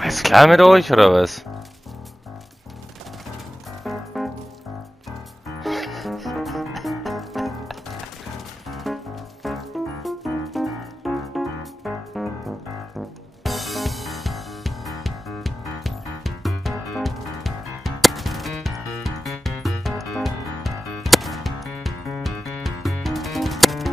Alles klar mit euch, oder was?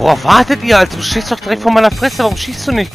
Worauf wartet ihr, Alter? Du stehst doch direkt vor meiner Fresse. Warum schießt du nicht?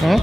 Hm?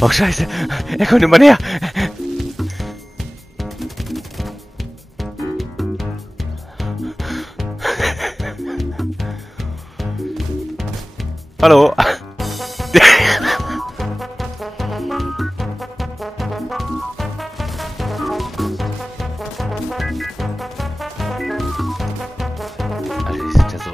Oh Scheiße, er kommt immer näher. Hallo.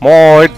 Moin.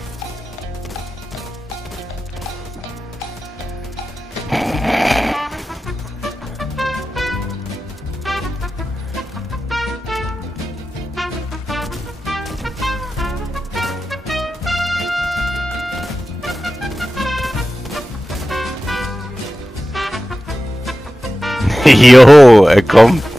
Jo, er kommt.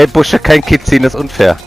Hey Busche, kein Kind ziehen, ist unfair.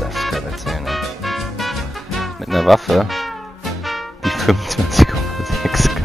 Das kann erzählen. Mit einer Waffe, die 25,6 K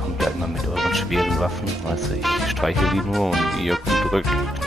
kommt da immer mit euren schweren Waffen. Weißt du, ich streiche die nur und ihr kommt drückt.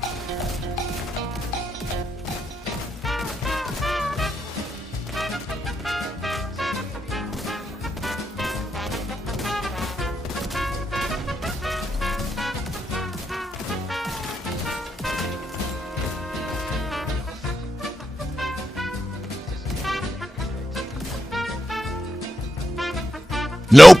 Nope.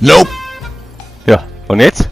Nope. Ja, und jetzt?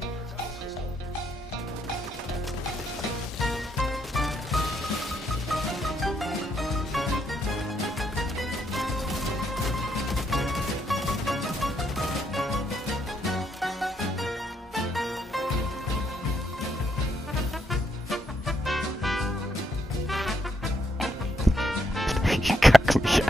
Ich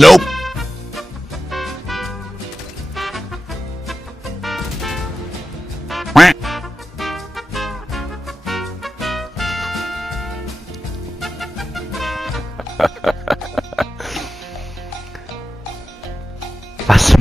kack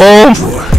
Oh!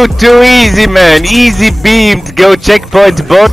You too easy, man. Easy beamed. Go checkpoint bot.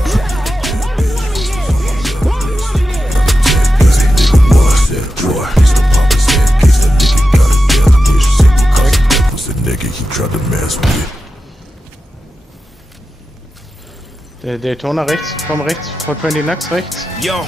Der Daytona rechts, komm rechts, vor 20 Nux rechts. Yo,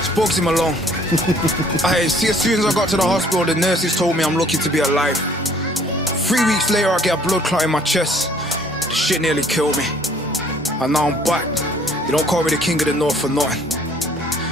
spoke him along. I see. As soon as I got to the hospital, the nurses told me I'm lucky to be alive. Three weeks later, I get a blood clot in my chest. The shit nearly killed me. And now I'm back. They don't call me the king of the north for nothing.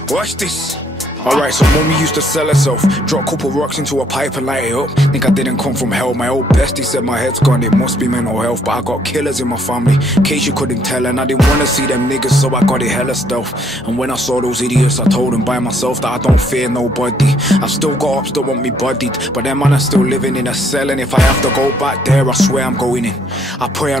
Watch this. Alright, so mommy used to sell herself. Drop a couple rocks into a pipe and light it up. Think I didn't come from hell. My old bestie said my head's gone, it must be mental health. But I got killers in my family, in case you couldn't tell. And I didn't wanna see them niggas, so I got it hella stealth. And when I saw those idiots, I told them by myself that I don't fear nobody. I've still got ups that want me bodied, but them man are still living in a cell. And if I have to go back there, I swear I'm going in. I pray a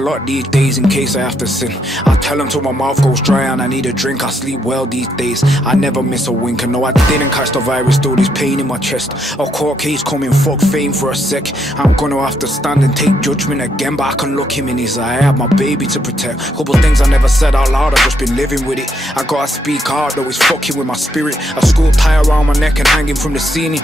lot these days in case I have to sin. I tell them till my mouth goes dry and I need a drink. I sleep well these days. I never miss a wink. And no, I didn't catch the virus, still this pain in my chest. A court case coming, fuck fame for a sec. I'm gonna have to stand and take judgment again, but I can look him in his eye. I have my baby to protect. Couple things I never said out loud, I've just been living with it. I gotta speak hard, though it's fucking with my spirit. A school tie around my neck and hanging from the ceiling.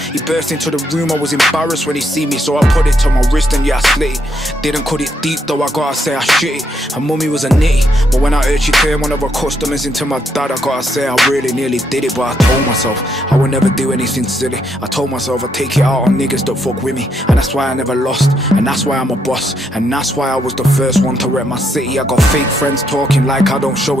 He burst into the room, I was embarrassed when he see me, so I put it to my wrist and yeah, I slit it. Didn't cut it deep, though I gotta say I shit it. Her mummy was a nitty, but when I heard she turned one of her customers into my dad, I gotta say I really nearly did it, but I told myself I would never do anything silly. I told myself I'd take it out on niggas that fuck with me, and that's why I never lost, and that's why I'm a boss, and that's why I was the first one to rep my city. I got fake friends talking like I don't show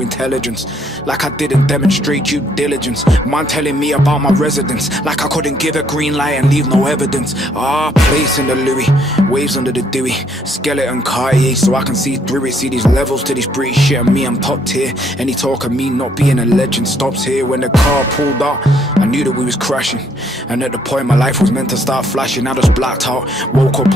intelligence, like I didn't demonstrate due diligence. Man telling me about my residence, like I couldn't give a green light and leave no evidence. Ah, place in the Louis, waves under the Dewey, skeleton Cartier, so I can see through it. See these levels to this British shit, and me I'm top tier. Any talk of me not being a legend stops here when the car pulled up. I knew that we was crashing, and at the point my life was meant to start flashing, I just blacked out. Woke up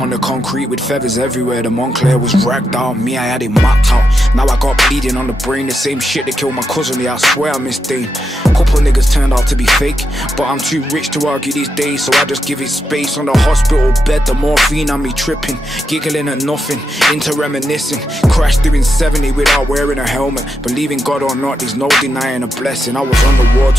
on the concrete with feathers everywhere. The Montclair was ragged out, me I had it mapped out. Now I got bleeding on the brain, the same shit that killed my cousin. Yeah, I swear I miss Dane. Couple niggas turned out to be fake, but I'm too rich to argue these days, so I just give it space on the hospital bed. The morphine on me tripping, giggling at nothing, into reminiscing. Crashed doing 70 without wearing a helmet. Believing God or not, there's no denying a blessing. I was on the ward,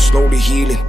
slowly healing.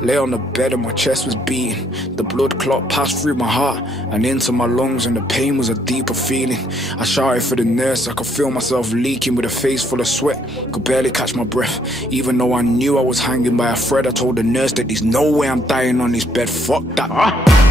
Lay on the bed and my chest was beating. The blood clot passed through my heart and into my lungs, and the pain was a deeper feeling. I shouted for the nurse, I could feel myself leaking with a face full of sweat. Could barely catch my breath, even though I knew I was hanging by a thread. I told the nurse that there's no way I'm dying on this bed. Fuck that.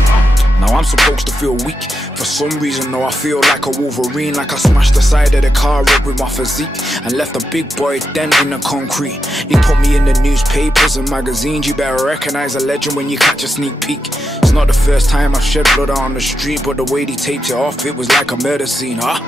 Now I'm supposed to feel weak. For some reason, though, I feel like a Wolverine. Like I smashed the side of the car up with my physique and left a big boy dent in the concrete. He put me in the newspapers and magazines. You better recognize a legend when you catch a sneak peek. It's not the first time I've shed blood on the street, but the way they taped it off, it was like a murder scene, huh?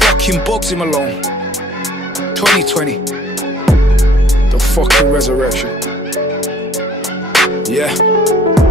Fucking bugs him alone. 2020. The fucking resurrection. Yeah.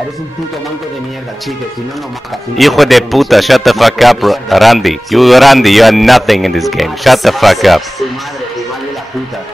Eres un puto manco de mierda, chiste, si no, no matas. si no Hijo de puta, shut the fuck up. Randy. You Randy, you are nothing in this game. Shut the fuck up. Tu madre, tu madre es la puta.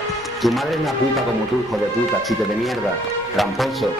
Tu madre es una puta como tú, hijo de puta, chiste de mierda, tramposo.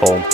Foam.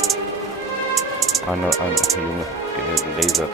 Einer, einer, Junge, der Laser.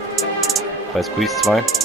Bei Squeeze 2.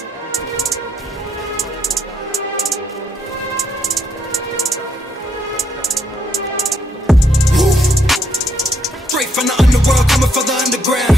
Coming for the underground.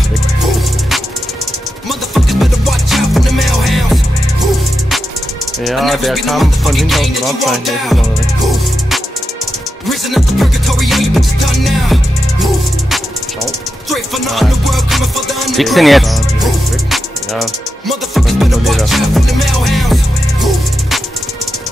Motherfuckers better watch out from the mailhounds. Ja, der kam von hinten aus dem Wahrzeichen, der ist aber. Risen up the purgatory, yeah, you bitches done now. Ciao. Straight from the underworld, coming for the Nix denn underground. jetzt? Ja, direkt weg. Ja, Motherfuckers better watch out from the mailhounds.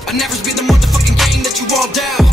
I never be the motherfucking gang that you all down.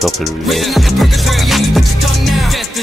Doppel-Relay.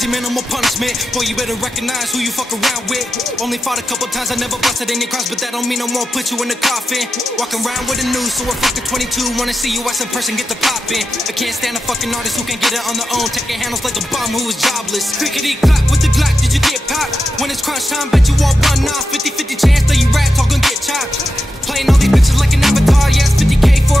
The minimal punishment. Boy, you better recognize who you fuck around with. Only fought a couple times, I never busted any cross, but that don't mean no more put you in the coffin. Walking around with a noose, so I a fucking 22. Wanna see you as in person, get the poppin'. I can't stand a fucking artist who can get it on their own. Taking handles like a bum who is jobless. Clickety clack with the Glock, did you get popped? When it's crunch time, bet you all run off. 50 50 chance that you rats all gonna get chopped. Playing all these bitches like an avatar, yes, 50k for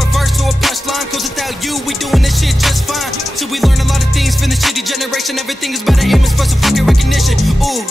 a verse or a punchline. Cause without you, we doing this shit just fine. So we learn a lot of things from the shitty generation. Everything is better image for some fucking recognition. Ooh,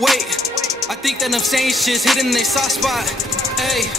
wait, I think that I'm saying shit's hitting their soft spot. Hey,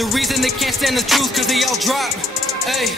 the reason they can't stand the truth, cause they all drop. Hey.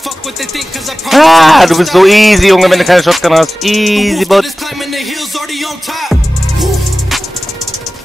Fuck what they think, cause I promise Ah, du bist so easy, Junge, wenn du keine Shotgun hast. Easy, Bot. that is climbing the hills already on top.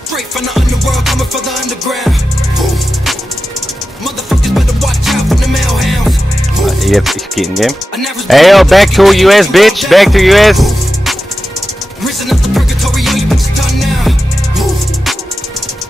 Straight from the underworld, coming for the underground. Motherfuckers in Game. I never Hey, yo, back to US, bitch. Back to US. Risen up the purgatory, yeah, you bitches done now.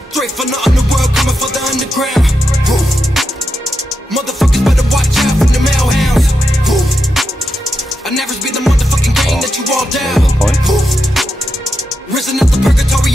Straight from the underworld, coming for the underground. Motherfuckers better watch out from the mailhounds. I never be the motherfucking gang that you all oh, down. Risen up the purgatory,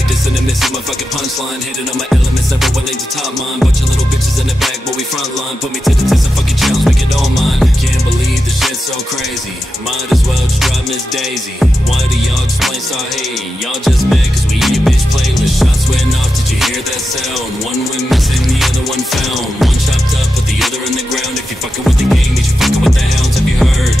Everybody dissing and missing my fucking punchline. Hitting on my elements, everyone lays the top line. Bunch of little bitches in the back, but we front line. Put me to the test and fucking challenge, make it all mine. Can't believe the shit's so crazy. Might as well just drop Miss Daisy. Why do y'all just plain start hating? Y'all just mad cause we eat your bitch playlist. Shots went off, did you hear that sound? One went missing, the other one found. One chopped up, but the other in the ground. If you fucking with the gang, then you fucking with the hounds. Have you heard?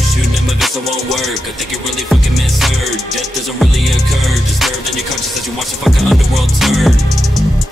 Shooting at my vessel won't work. I think you really fucking misheard. Death doesn't really occur. Disturbed in your conscience as you watch the fucking underworld turn.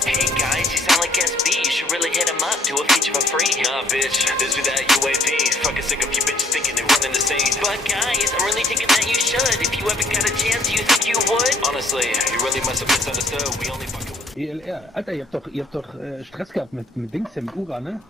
Hey guys, you sound like SB. You should really hit him up. Do a feature for free. Nah, bitch, this be that UAV. Fucking sick of you bitches thinking they're running the scene. But guys, I'm really thinking that you should. If you ever got a chance, do you think you would? Honestly, you really must have misunderstood. We only fucking with ELR. Alter, ihr habt doch, ihr habt doch äh, Stress gehabt mit, mit Dings, mit Ura, ne?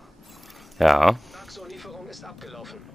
Ja.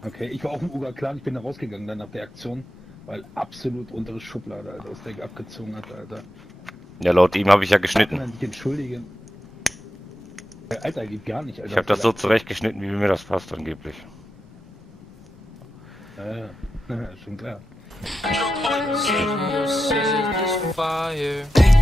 Okay, ich war auch im Uga-Clan, ich bin da rausgegangen dann nach der Aktion, weil absolut untere Schublade, Alter, was der abgezogen hat, Alter. Ja, laut ihm habe ich ja Kann geschnitten. man sich entschuldigen. Äh, Alter, geht gar nicht, Alter. Ich habe das so zurechtgeschnitten, wie mir das passt, angeblich. Ja, ja, schon klar.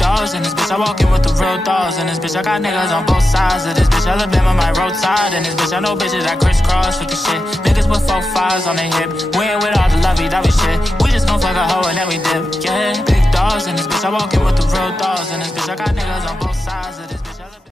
Dogs in this bitch, I walk in with the real dogs in this bitch. I got niggas on both sides of this bitch. Alabama, my roadside in this bitch. I know bitches that crisscross with the shit. Niggas with four fives on their hip. We ain't with all the lovey dovey shit. We just gon' fuck a hoe and then we dip. Yeah, big dogs in this bitch. I walk in with the real dogs in this bitch. I got niggas on both sides of this bitch.